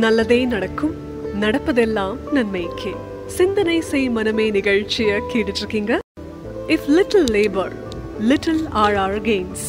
நல்லதே நடக்கும். நடப்பதெல்லாம் நன்மைக்கே. சிந்தனை செய் மனமே நிகழ்ச்சியை கேட்டுட்டு இருக்கீங்க if little labour little are our gains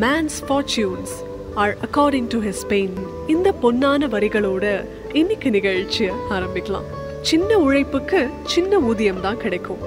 man's fortunes are according to his pain இந்த பொன்னான வரிகளோட இன்னைக்கு நிகழ்ச்சியை ஆரம்பிக்கலாம். சின்ன உழைப்புக்கு சின்ன ஊதியம் தான் கிடைக்கும்.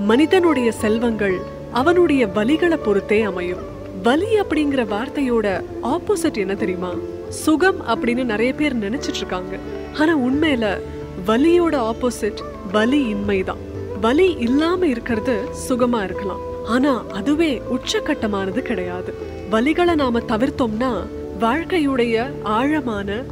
மனிதனுடைய செல்வங்கள் அவனுடைய வலிகளை பொறுத்தே அமையும். வலி அப்படிங்கிற வார்த்தையோட ஆப்போசிட் என்ன தெரியுமா? சுகம் அப்படின்னு நிறைய பேர் நினைச்சிட்டு இருக்காங்க ஆனா உண்மையில வலியோட ஆப்போசிட் வலி இன்மைதான் வலி இல்லாம இருக்கிறது சுகமா இருக்கலாம். ஆனா அதுவே உச்சக்கட்டமானது கிடையாது. வலிகளை நாம தவிர்த்தோம்னா வாழ்க்கையுடைய ஆழமான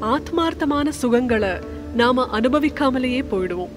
ஆத்மார்த்தமான சுகங்களை நாம அனுபவிக்காமலேயே போயிடுவோம்.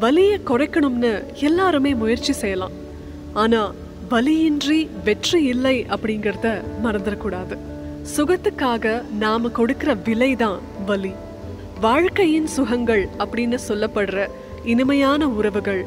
வலியை குறைக்கணும்னு எல்லாருமே முயற்சி செய்யலாம். ஆனா வலியின்றி வெற்றி இல்லை அப்படிங்கிறத மறந்துடக்கூடாது. சுகத்துக்காக நாம கொடுக்கிற விலைதான் வலி. வாழ்க்கையின் சுகங்கள் அப்படின்னு சொல்லப்படுற இனிமையான உறவுகள்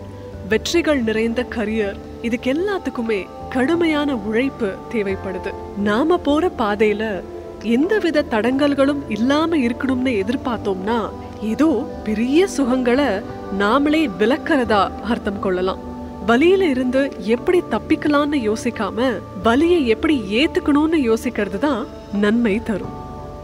வெற்றிகள் நிறைந்த கரியர் இதுக்கு எல்லாத்துக்குமே கடுமையான உழைப்பு தேவைப்படுது. நாம போற பாதையில எந்தவித தடங்கல்களும் இல்லாம இருக்கணும்னு எதிர்பார்த்தோம்னா ஏதோ பெரிய சுகங்களை நாமளே விளக்கிறதா அர்த்தம் கொள்ளலாம். வலியில இருந்து எப்படி தப்பிக்கலாம்னு யோசிக்காம வலியை எப்படி ஏத்துக்கணும்னு யோசிக்கிறது தான் நன்மை தரும்.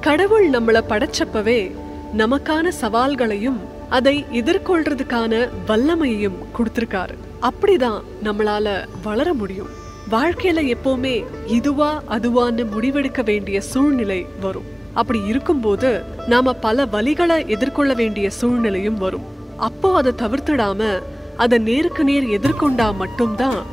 கடவுள் நம்மள படைச்சப்பவே நமக்கான சவால்களையும் அதை எதிர்கொள்றதுக்கான வல்லமையையும் கொடுத்திருக்காரு. அப்படிதான் நம்மளால வளர முடியும். வாழ்க்கையில எப்பவுமே இதுவா அதுவான்னு முடிவெடுக்க வேண்டிய சூழ்நிலை வரும். அப்படி இருக்கும்போது நாம பல வலிகளை எதிர்கொள்ள வேண்டிய சூழ்நிலையும் வரும். அப்போ அதை தவிர்த்திடாம அதை நேருக்கு நேர் எதிர்கொண்டா மட்டும்தான்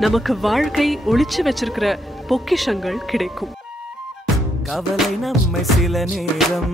நமக்கு வாழ்க்கை ஒளிச்சு வச்சிருக்கிற பொக்கிஷங்கள் கிடைக்கும். கவலை நம்மை சில நேரம்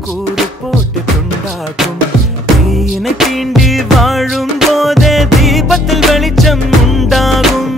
கூறு போட்டு துண்டாக்கும். தீயினை தீண்டி வாழும் போதே தீபத்தில் வெளிச்சம் உண்டாகும்.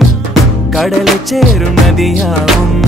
கடலை சேரும் நதியாகும்.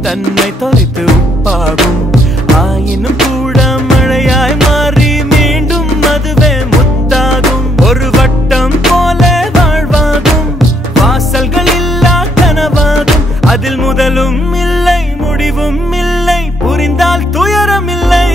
தன்னை தொலைத்து உப்பாகும். அதில் முதலும் இல்லை முடிவும் இல்லை புரிந்தால் துயரம் இல்லை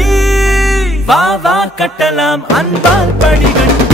வா வா கட்டலாம் அன்பால் படிகள்.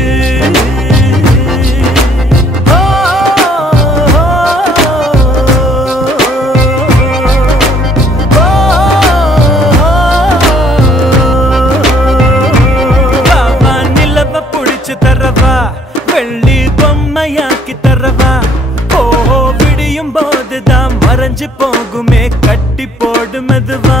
போகுமே கட்டி போடு மெதுவா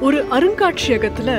ஒரு அருங்காட்சியகத்துல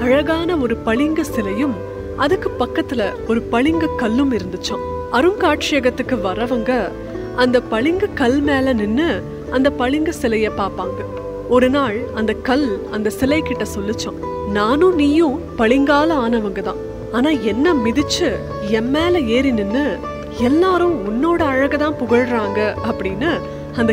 அழகான ஒரு பளிங்கு சிலையும் அதுக்கு பக்கத்துல ஒரு பளிங்கு கல்லும் இருந்துச்சாம். அருங்காட்சியகத்துக்கு வரவங்க அந்த பளிங்கு கல் மேல நின்னு அந்த பளிங்கு சிலைய பாப்பாங்க. ஒரு நாள் அந்த கல் அந்த சிலை கிட்ட சொல்லிச்சோம் நானும் நீயும் பளிங்கால ஆனவங்க தான் ஆனா என்ன மிதிச்சு என் மேல ஏறி நின்னு எல்லாரும் உன்னோட அழகதான் புகழ்றாங்க அப்படின்னு அந்த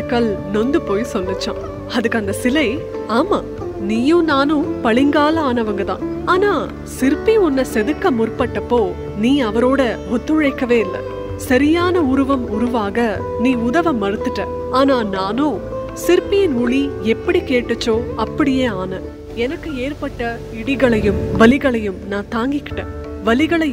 கல் நொந்து போய் சொல்லுச்சான் அதுக்கு அந்த சிலை ஆமா நீயும் நானும் பளிங்கால ஆனவங்க தான் ஆனா சிற்பி உன்னை செதுக்க முற்பட்டப்போ நீ அவரோட ஒத்துழைக்கவே இல்ல. சரியான உருவம் உருவாக நீ உதவ மறுத்துட்ட. ஆனா நானும் சிற்பியின் ஒளி எப்படி கேட்டுச்சோ அப்படியே ஆன. எனக்கு ஏற்பட்ட இடிகளையும் வலிகளையும் நான் தாங்கிக்கிட்டேன். வலிகளை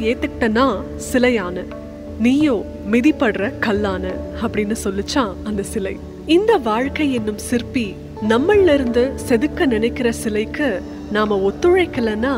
ஏத்துக்கிட்டனா சிலையான. நீயோ மிதிப்படுற கல்லான அப்படின்னு சொல்லிச்சான் அந்த சிலை. இந்த வாழ்க்கை என்னும் சிற்பி நம்மள இருந்து செதுக்க நினைக்கிற சிலைக்கு நாம ஒத்துழைக்கலன்னா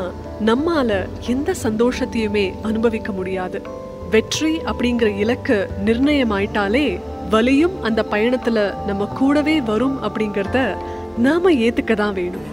நம்மால எந்த சந்தோஷத்தையுமே அனுபவிக்க முடியாது. வெற்றி அப்படிங்கிற இலக்கு நிர்ணயமாயிட்டாலே வலியும் அந்த பயணத்துல நம்ம கூடவே வரும் அப்படிங்கறத நாம ஏத்துக்க தான் வேணும்.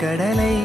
கடலை.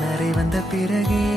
நரை வந்த பிறகே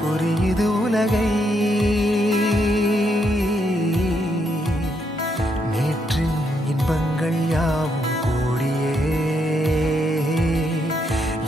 புரியுது உலகை. நேற்றின் இன்பங்கள் யாவும் கூடியே.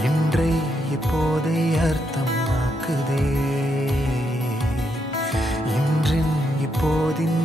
இன்றை இப்போதை அர்த்தமாக்குதே இன்றின் இப்போதின்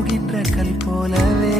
போகின்ற கல் போலவே.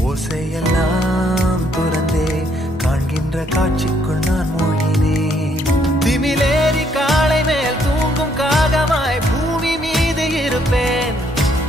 ஓசையெல்லாம் துறந்தே காண்கின்ற காட்சிக்குள் நான் மூழ்கினேன். திமிலேறி காலை மேல் தூங்கும் காகமாய் பூமி மீது இருப்பேன்.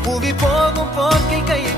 புவி போகும் போக்கில் கையில்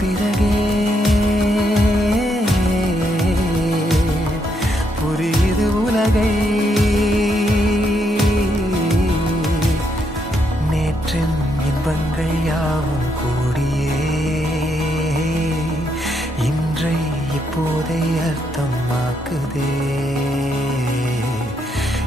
பிறகே. புரியுது உலகை. நேற்றின் இன்பங்கள் யாவும் கூடியே. இன்றை இப்போதை அர்த்தமாக்குதே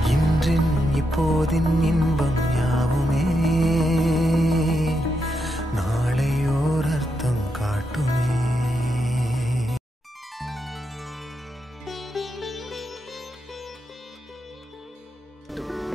இன்றின் இப்போதின் இன்பம் யாவுமே.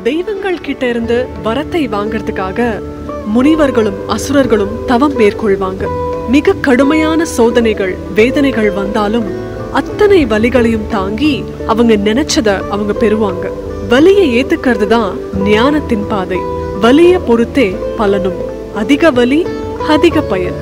தெய்வங்கள் கிட்ட இருந்து வரத்தை வாங்கறதுக்காக முனிவர்களும் அசுரர்களும் தவம் மேற்கொள்வாங்க. மிக கடுமையான சோதனைகள் வேதனைகள் வந்தாலும் அத்தனை வலிகளையும் தாங்கி அவங்க நினைச்சத அவங்க பெறுவாங்க. வலியை ஏத்துக்கிறது தான் ஞானத்தின் பாதை. வலிய பொறுத்தே பலனும். அதிக வலி அதிக பயன்.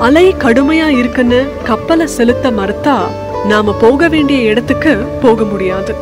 அலை கடுமையா இருக்குன்னு கப்பலை செலுத்த மறுத்தா நாம போக வேண்டிய இடத்துக்கு போக முடியாது.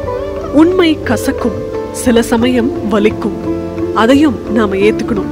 உண்மை கசக்கும். சில சமயம் வலிக்கும். அதையும் நாம ஏத்துக்கணும்.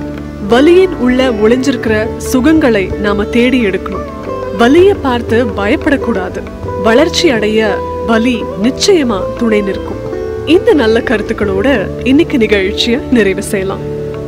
வலியின் உள்ள ஒளிஞ்சிருக்கிற சுகங்களை நாம தேடி எடுக்கணும். வலிய பார்த்து பயப்படக்கூடாது. வளர்ச்சி அடைய வலி நிச்சயமா துணை நிற்கும். இந்த நல்ல கருத்துக்களோட இன்னைக்கு நிகழ்ச்சிய நிறைவு செய்யலாம்.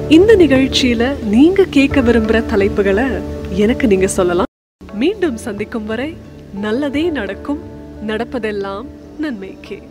இந்த நிகழ்ச்சியில நீங்க கேட்க விரும்புற தலைப்புகளை எனக்கு நீங்க சொல்லலாம். மீண்டும் சந்திக்கும் வரை நல்லதே நடக்கும். நடப்பதெல்லாம் நன்மைக்கே.